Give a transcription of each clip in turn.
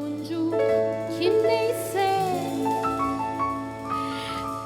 Boncuk kimdeyse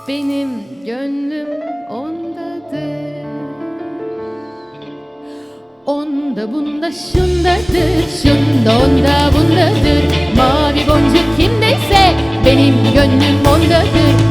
benim gönlüm ondadır. Onda bunda şundadır, şunda onda bundadır. Mavi boncuk kimdeyse benim gönlüm ondadır.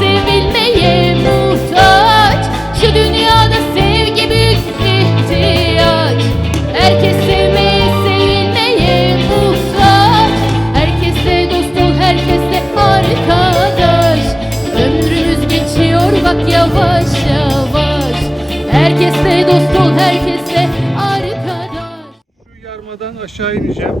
Aşağı ineceğim.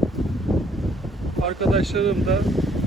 Arkadaşlarım da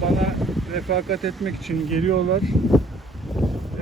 bana refakat etmek için geliyorlar.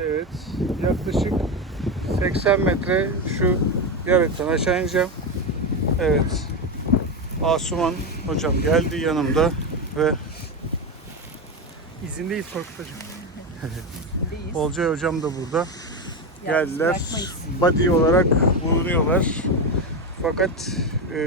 Evet, yaklaşık 80 metre şu yarıktan aşağı ineceğim. Evet, Asuman hocam geldi yanımda ve İzindeyiz Korkut Hocam. Olcay hocam da burada. Geldiler. Body olarak bulunuyorlar. Fakat e,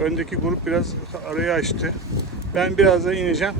öndeki grup biraz arayı açtı. Ben birazdan ineceğim.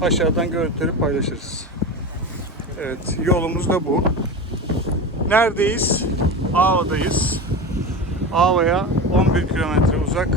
Aşağıdan görüntüleri paylaşırız. Evet, yolumuz da bu. Neredeyiz? Ava'dayız. Ava'ya 11 kilometre uzak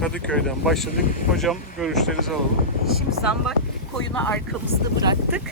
Kadıköy'den başladık. Hocam görüşlerinizi alalım. Şimdi Zambak koyunu arkamızda bıraktık.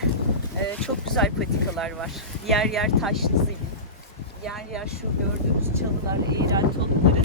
Ee, çok güzel patikalar var. Yer yer taşlı zemin. Yer yer şu gördüğümüz çalılar, eğren topları.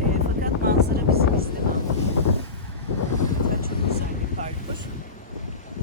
Ee, fakat manzara bizi izliyor. Çok, çok güzel bir parkur.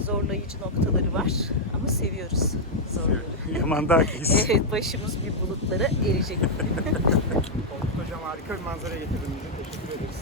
Zorlayıcı noktaları var ama seviyoruz zorları. Yaman'dayız. Evet başımız bir bulutlara erecek. Hocam harika bir manzara getirdiğinize teşekkür ederiz.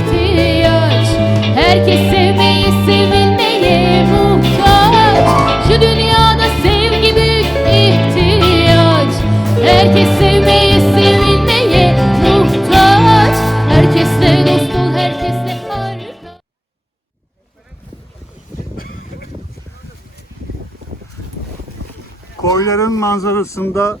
Manzarasında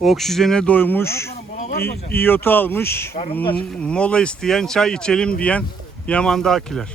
oksijene doymuş, iyotu almış, mola isteyen, çay içelim diyen Yaman'dakiler.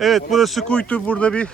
Evet burası kuytu, burada bir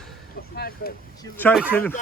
çay içelim.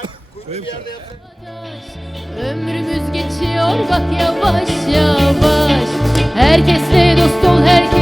Ömrümüz geçiyor bak yavaş yavaş Herkesle dost ol herkesle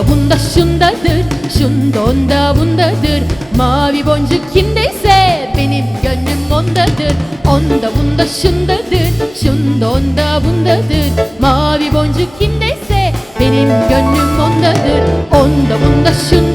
Onda bunda şundadır. Şunda onda bundadır. Mavi boncuk kimdeyse Benim gönlüm ondadır. Onda bunda şundadır. Şunda onda bundadır. Mavi boncuk kimdeyse Benim gönlüm ondadır. Onda bunda şundadır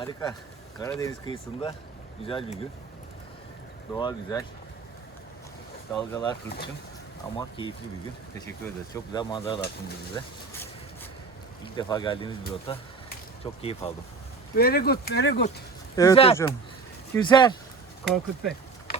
Harika. Karadeniz kıyısında güzel bir gün. Doğa güzel. Dalgalar hırçın ama keyifli bir gün. Teşekkür ederiz. Çok güzel manzaralar sundunuz bize. İlk defa geldiğimiz bir rota. Çok keyif aldım. Very good, very good. Evet Güzel. hocam. Güzel. Korkut Bey.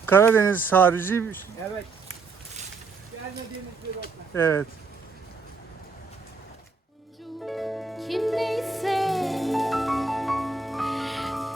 Karadeniz harici, Evet. Gelmediğimiz bir rota. evet.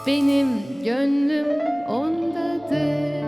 Benim gönlüm ondadır.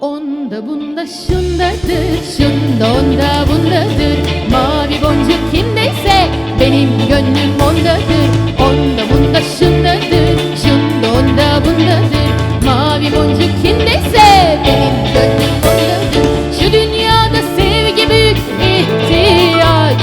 Onda bunda şundadır, şunda onda bundadır. Mavi boncuk kimdeyse benim gönlüm ondadır. Onda bunda şundadır, şunda onda bundadır. Mavi boncuk kimdeyse benim gönlüm ondadır. Şu dünyada sevgi büyük ihtiyaç.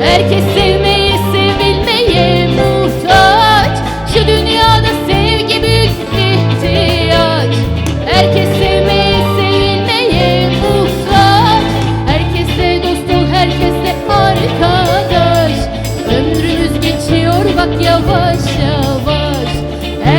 Herkes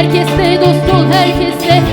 Herkesle dost ol, herkesle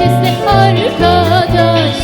herkesle arkadaş.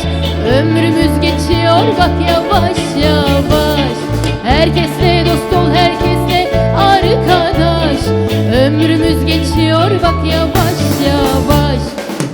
Ömrümüz geçiyor bak yavaş yavaş. Herkesle dost ol, herkesle arkadaş. Ömrümüz geçiyor bak yavaş yavaş.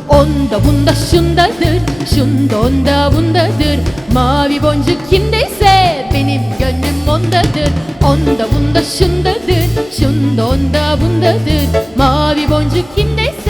Onda bunda şundadır, şunda onda bundadır. Mavi boncuk kimdeyse benim gönlüm ondadır. Onda bunda şundadır, şunda onda bundadır. Mavi boncuk kimdeyse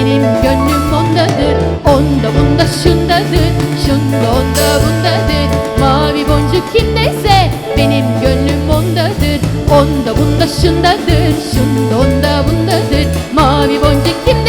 benim gönlüm ondadır. Onda bunda şundadır, şunda onda bundadır. Mavi boncuk kimdeyse benim gönlüm ondadır. Onda bunda şundadır, şunda onda bundadır. Mavi boncuk kimdeyse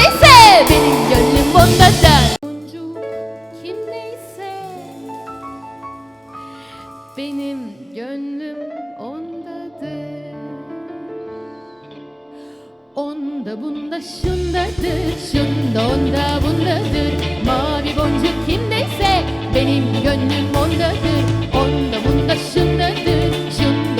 Onda bunda şundadır, şunda onda bundadır. Mavi boncuk kimdeyse benim gönlüm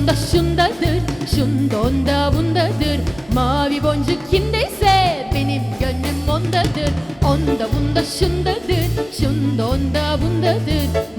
Bunda şundadır, şunda onda bundadır. Mavi boncuk kimdeyse benim gönlüm ondadır. Onda bunda şundadır, şunda onda bundadır